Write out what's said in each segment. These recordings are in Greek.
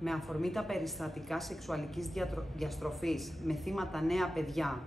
με αφορμή τα περιστατικά σεξουαλικής διατρο... διαστροφής με θύματα νέα παιδιά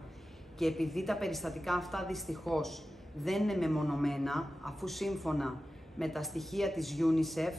και επειδή τα περιστατικά αυτά δυστυχώς δεν είναι μεμονωμένα, αφού σύμφωνα με τα στοιχεία της UNICEF,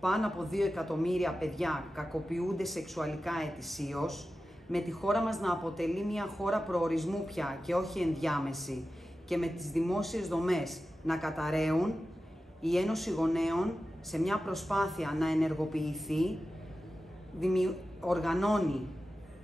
πάνω από 2 εκατομμύρια παιδιά κακοποιούνται σεξουαλικά ετησίως, με τη χώρα μας να αποτελεί μια χώρα προορισμού πια και όχι ενδιάμεση και με τις δημόσιες δομές να καταραίουν, η Ένωση Γονέων σε μια προσπάθεια να ενεργοποιηθεί οργανώνει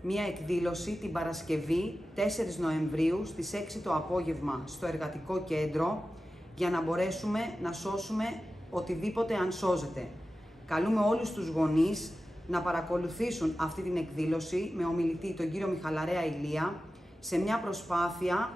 μία εκδήλωση την Παρασκευή 4 Νοεμβρίου στις 6 το απόγευμα στο Εργατικό Κέντρο για να μπορέσουμε να σώσουμε οτιδήποτε αν σώζεται. Καλούμε όλους τους γονείς να παρακολουθήσουν αυτή την εκδήλωση με ομιλητή τον κύριο Μιχαλαρέα Ηλία σε μια προσπάθεια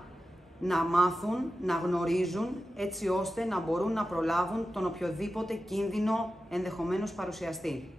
να μάθουν, να γνωρίζουν έτσι ώστε να μπορούν να προλάβουν τον οποιοδήποτε κίνδυνο ενδεχομένως παρουσιαστεί.